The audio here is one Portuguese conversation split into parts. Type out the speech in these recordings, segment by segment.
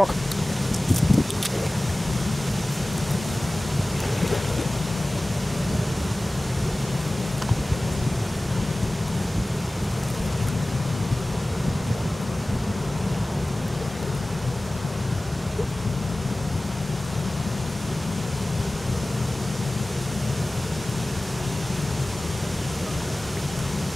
шок.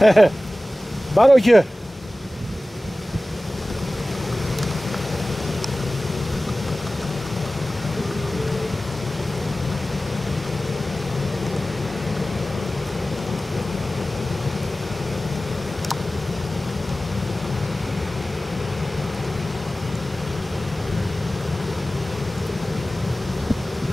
Baroque.